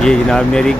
ये जनाब मेरी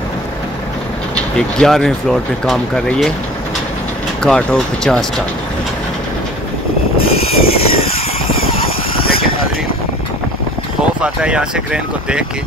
ग्यारहवें फ्लोर पे काम कर रही है। काटो पचास टन लेकिन खौफ आता है यहाँ से क्रेन को देख के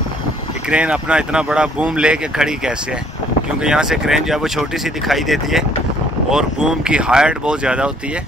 कि क्रेन अपना इतना बड़ा बूम लेके खड़ी कैसे है? क्योंकि यहाँ से क्रेन जो है वो छोटी सी दिखाई देती है और बूम की हाइट बहुत ज़्यादा होती है।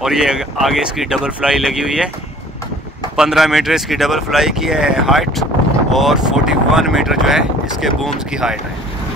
और ये आगे इसकी डबल फ्लाई लगी हुई है। पंद्रह मीटर इसकी डबल फ्लाई की है हाइट और फोर्टी वन मीटर जो है इसके बूम्स की हाइट है।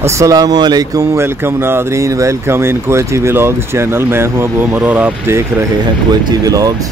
असलकम वेलकम नादरीन वेलकम इन कोती व्लॉग्स चैनल मैं हूँ अबू उमर और आप देख रहे हैं कोती व्लॉग्स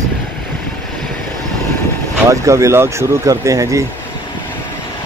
आज का व्लॉग शुरू करते हैं जी।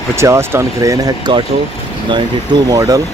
50 टन क्रेन है काटो 92 मॉडल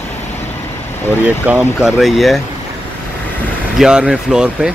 और ये काम कर रही है ग्यारहवें फ्लोर पे।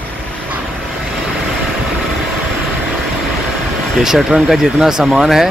ये शटरंग का जितना सामान है,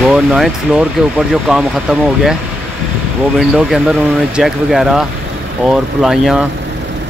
वो नाइन्थ फ्लोर के ऊपर जो काम ख़त्म हो गया है, वो विंडो के अंदर उन्होंने जैक वगैरह और प्लाइयाँ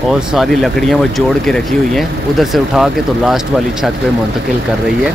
और सारी लकड़ियाँ वो जोड़ के रखी हुई हैं। उधर से उठा के तो लास्ट वाली छत पे मुंतकिल कर रही है।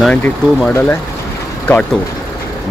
92 मॉडल है काटो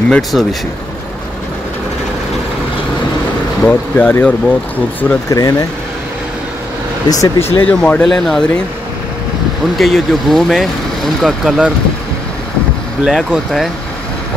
मिट्सोबिशी बहुत प्यारी और बहुत खूबसूरत क्रेन है। इससे पिछले जो मॉडल हैं नाजरीन, उनके ये जो बूम है, उनका कलर ब्लैक होता है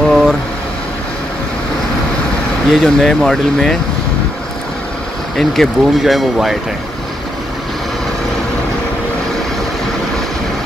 और ये जो नए मॉडल में है, इनके बूम जो है वो वाइट है।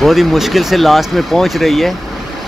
बहुत ही मुश्किल से लास्ट में पहुँच रही है।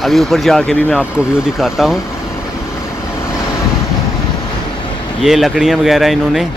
अभी ऊपर जाके भी मैं आपको व्यू दिखाता हूँ। ये लकड़ियाँ वगैरह इन्होंने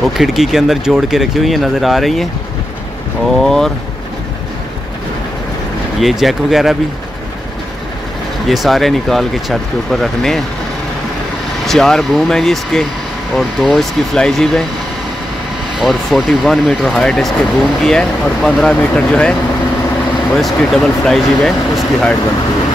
वो खिड़की के अंदर जोड़ के रखी हुई हैं, नज़र आ रही हैं। और ये जैक वगैरह भी। ये सारे निकाल के छत के ऊपर रखने हैं। चार बूम हैं जी इसके, और दो इसकी फ्लाई जीब है। और 41 मीटर हाइट इसके बूम की है, और 15 मीटर जो है, वो इसकी डबल फ्लाई जीब है, उसकी हाइट बनती है।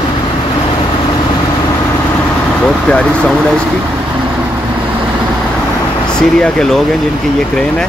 बहुत प्यारी साउंड है इसकी। सीरिया के लोग हैं जिनकी ये क्रेन है।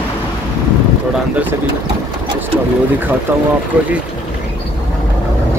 थोड़ा अंदर से भी इसका व्यू दिखाता हूँ आपको जी।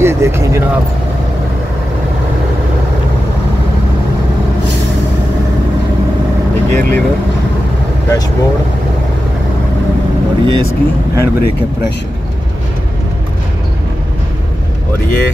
ये देखें जनाब। लीवर डैशबोर्ड और ये इसकी हैंड ब्रेक है प्रेशर और ये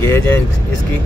गेज है इसकी।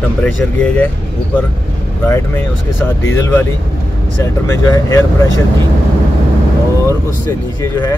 टेम्परेचर गेज है। ऊपर राइट में उसके साथ डीजल वाली सेंटर में जो है एयर प्रेशर की और उससे नीचे जो है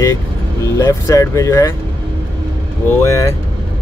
एक लेफ़्ट साइड पे जो है वो है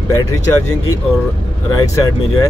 बैटरी चार्जिंग की और राइट साइड में जो है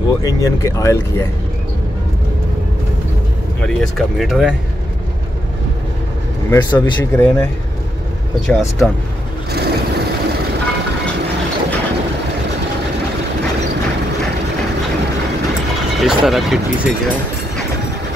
वो इंजन के आयल की है। और ये इसका मीटर है। मिट्सुबिशी क्रेन है पचास टन। इस तरह खिड़की से जो है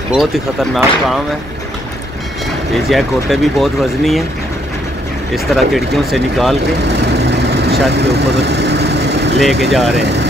बहुत ही ख़तरनाक काम है। ये जैक होते भी बहुत वजनी है। इस तरह खिड़कियों से निकाल के छत के ऊपर ले के जा रहे हैं।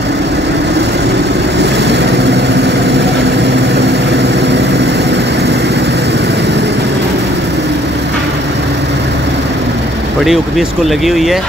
बड़ी उकनी इसको लगी हुई है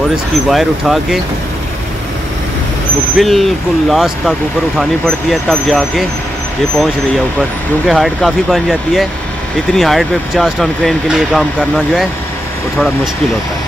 और इसकी वायर उठा के वो बिल्कुल लास्ट तक ऊपर उठानी पड़ती है तब जाके ये पहुँच रही है ऊपर, क्योंकि हाइट काफ़ी बन जाती है। इतनी हाइट पे 50 टन क्रेन के लिए काम करना जो है, वो थोड़ा मुश्किल होता है।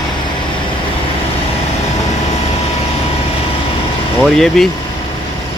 और ये भी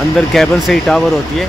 अंदर कैबन से ही टावर होती है।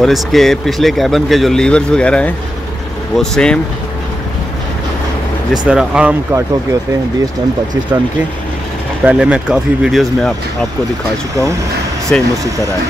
और इसके पिछले कैबन के जो लीवर्स वगैरह हैं, वो सेम जिस तरह आम काटो के होते हैं बीस टन, पच्चीस टन के, पहले मैं काफ़ी वीडियोस में आप, आपको दिखा चुका हूँ। सेम उसी तरह है।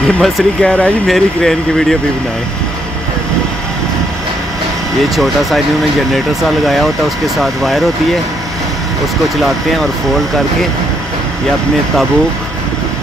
ये मसरी कह रहा है जी, मेरी क्रेन की वीडियो भी बनाए। ये छोटा सा इन्होंने जनरेटर सा लगाया होता है, उसके साथ वायर होती है, उसको चलाते हैं और फोल्ड करके ये अपने ताबूक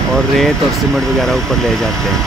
और रेत और सीमेंट वगैरह ऊपर ले जाते हैं।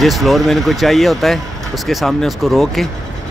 जिस फ्लोर में इनको चाहिए होता है उसके सामने उसको रोक के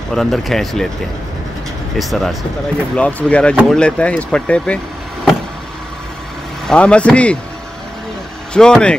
और अंदर खींच लेते हैं। इस तरह से। तरह ये ब्लॉक्स वगैरह जोड़ लेता है इस पट्टे पे। हाँ मसरी। चलोने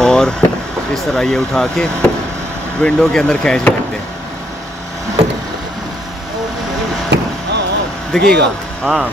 और इस तरह ये उठा के विंडो के अंदर खींच लेते दिखेगा। हाँ।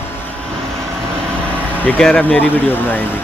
ये कह रहा है मेरी वीडियो बनाएगी।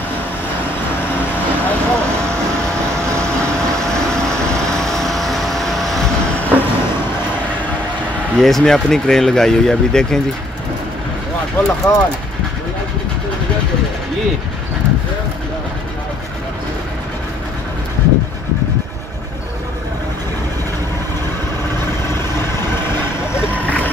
ये इसने अपनी क्रेन लगाई हुई है अभी देखें जी।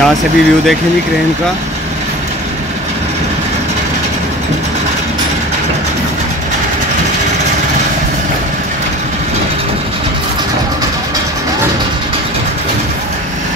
यहाँ से भी व्यू देखेंगे क्रेन का।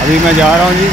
अभी मैं जा रहा हूँ जी,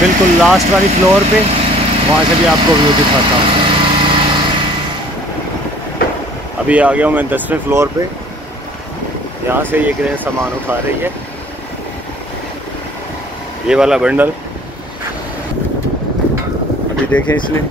बिल्कुल लास्ट वाली फ्लोर पे, वहाँ से भी आपको व्यू दिखाता हूँ। अभी आ गया हूँ मैं दसवें फ्लोर पे। यहाँ से ये क्रेन सामान उठा रही है। ये वाला बंडल देखें इसने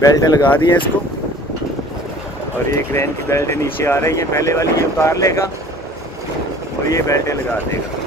बेल्ट लगा दी है इसको और ये क्रेन की बेल्ट नीचे आ रही है पहले वाली ये उतार लेगा और ये बेल्ट लगा देगा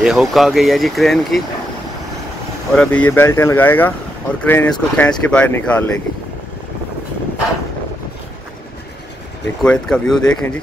ये हुक आ गई है जी क्रेन की और अभी ये बेल्टें लगाएगा और क्रेन इसको खींच के बाहर निकाल लेगी ये कुवैत का व्यू देखें जी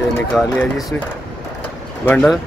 ये निकाल लिया जी इसमें। बंडल?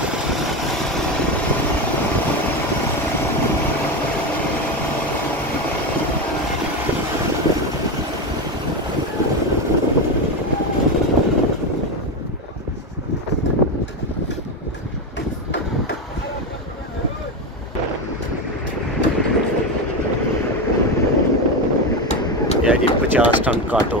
या जी पचास टन काटो।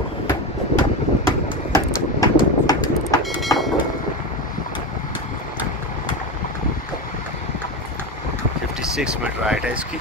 फिफ्टी सिक्स मीटर हाइट है इसकी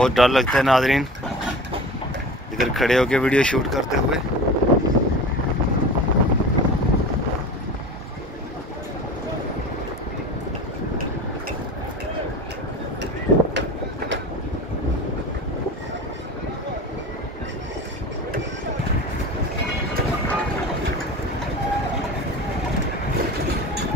बहुत डर लगता है नादरीन इधर खड़े होके वीडियो शूट करते हुए।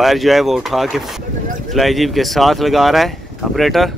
वायर जो है वो उठा के फ्लाई जीप के साथ लगा रहा है ऑपरेटर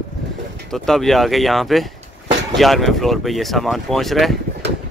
तो तब जाके यहाँ पे ग्यारहवें फ्लोर पे ये सामान पहुँच रहा है,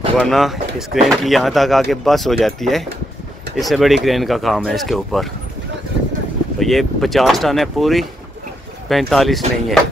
वरना इस क्रेन की यहाँ तक आके बस हो जाती है। इससे बड़ी क्रेन का काम है इसके ऊपर। तो ये पचास टन है पूरी, पैंतालीस नहीं है।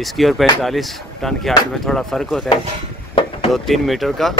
इसकी और पैंतालीस टन की हाइट में थोड़ा फ़र्क होता है। दो तीन मीटर का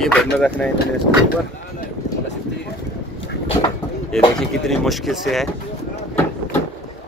ये बंद रखना है इन्होंने इसके ऊपर ये देखिए कितनी मुश्किल से है।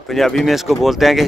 पंजाबी में इसको बोलते हैं कि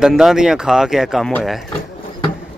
दंदा दियाँ खा के काम होया है।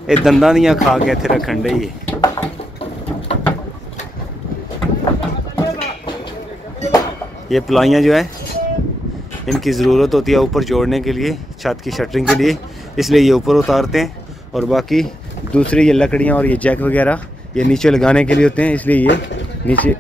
ये दंदा दियाँ खा के इतने रखन डे ही। ये पलाइयाँ जो है, इनकी ज़रूरत होती है ऊपर जोड़ने के लिए, छत की शटरिंग के लिए। इसलिए ये ऊपर उतारते हैं और बाकी दूसरी ये लकड़ियाँ और ये जैक वगैरह ये नीचे लगाने के लिए होते हैं इसलिए ये नीचे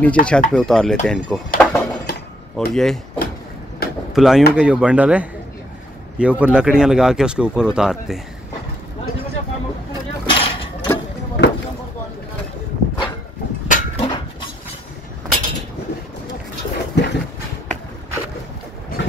नीचे छत पे उतार लेते हैं इनको। और ये प्लाइयों के जो बंडल है ये ऊपर लकड़ियाँ लगा के उसके ऊपर उतारते हैं।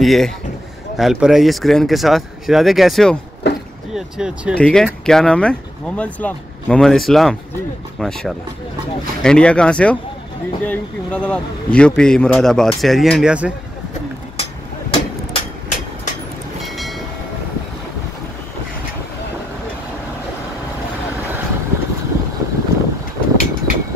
ये हेल्पर है ये स्क्रीन के साथ। शहजादे कैसे हो? जी अच्छे अच्छे। ठीक है? क्या नाम है? मोहम्मद इस्लाम। मोहम्मद इस्लाम। माशा माशाल्लाह। इंडिया कहाँ से हो? यूपी मुरादाबाद। यूपी मुरादाबाद से है जी इंडिया से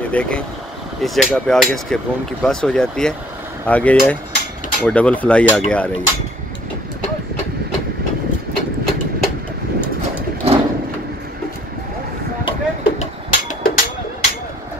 ये देखें इस जगह पे आगे इसके बूम की बस हो जाती है। आगे जाए, वो डबल फ्लाई आगे आ रही है।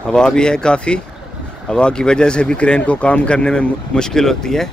हवा भी है काफ़ी। हवा की वजह से भी क्रेन को काम करने में मुश्किल होती है।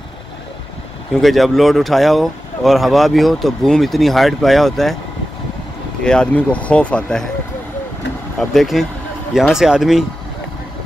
क्योंकि जब लोड उठाया हो और हवा भी हो तो बूम इतनी हाइट पे आया होता है कि आदमी को खौफ आता है। अब देखें, यहाँ से आदमी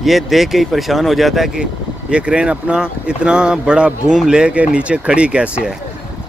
ये देख के ही परेशान हो जाता है कि ये क्रेन अपना इतना बड़ा बूम ले के नीचे खड़ी कैसे है?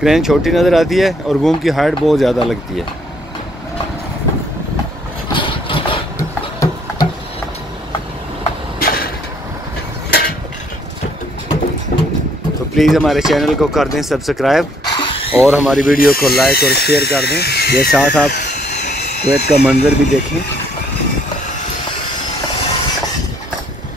क्रेन छोटी नज़र आती है और बूम की हाइट बहुत ज़्यादा लगती है। तो प्लीज़ हमारे चैनल को कर दें सब्सक्राइब और हमारी वीडियो को लाइक और शेयर कर दें। ये साथ आप कुवैत का मंज़र भी देखें।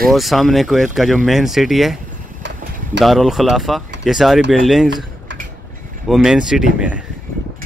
वो सामने कुवैत का जो मेन सिटी है दारुल खलाफा ये सारी बिल्डिंग्स वो मेन सिटी में है,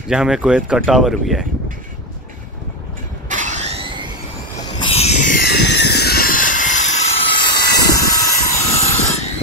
जहाँ में कुवैत का टावर भी है।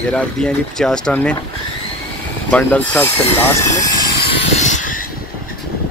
ये रख दिए जी पचास टन ने, बंडल सबसे लास्ट में।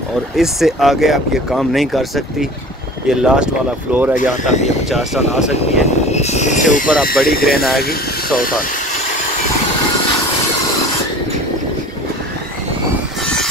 और इससे आगे आप ये काम नहीं कर सकती। ये लास्ट वाला फ्लोर है, जहाँ तक ये पचास टन आ सकती है। इससे ऊपर आप बड़ी क्रेन आएगी, सौ टन।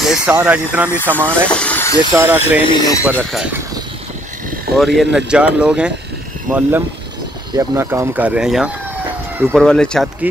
ये सारा जितना भी सामान है, ये सारा क्रेन ही ने ऊपर रखा है। और ये नजार लोग हैं मल्लम ये अपना काम कर रहे हैं यहाँ। ऊपर वाले छत की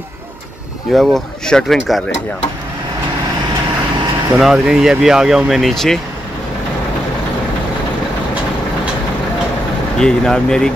जो है वो शटरिंग कर रहे हैं यहाँ। तो नाजरीन ये भी आ गया हूँ मैं नीचे। ये जनाब मेरी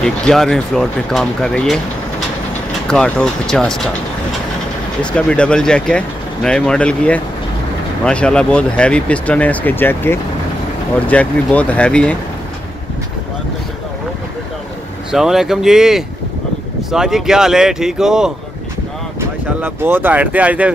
ग्यारहवें फ्लोर पे काम कर रही है काटो पचास का इसका भी डबल जैक है नए मॉडल की है। माशाल्लाह बहुत हैवी पिस्टन है इसके जैक के और जैक भी बहुत हैवी हैं। अलैक्म जी। साजी क्या हाल है? ठीक हो? माशाल्लाह बहुत हाइट थे आज दे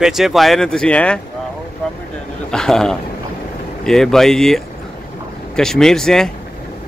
पेचे पाए ने तुसी हैं। ये भाई जी कश्मीर से हैं।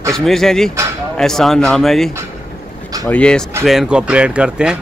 कश्मीर से हैं जी। एहसान नाम है जी। और ये इस क्रेन को ऑपरेट करते हैं।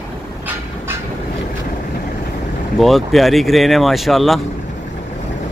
बहुत प्यारी क्रेन है, माशाल्लाह।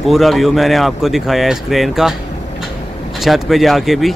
पूरा व्यू मैंने आपको दिखाया है इस क्रेन का। छत पे जाके भी।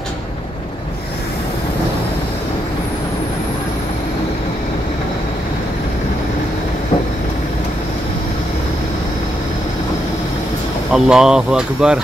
अल्लाह अकबर।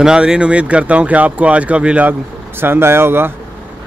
तो नाजरीन, उम्मीद करता हूँ कि आपको आज का व्लाग पसंद आया होगा।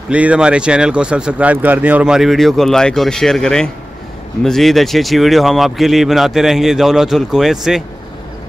प्लीज़ हमारे चैनल को सब्सक्राइब कर दें और हमारी वीडियो को लाइक और शेयर करें। मज़ीद अच्छी अच्छी वीडियो हम आपके लिए बनाते रहेंगे दौलतुलकुवैत से।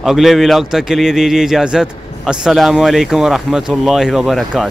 अगले व्लाग तक के लिए दीजिए इजाज़त। असलकम वरहमल वर्का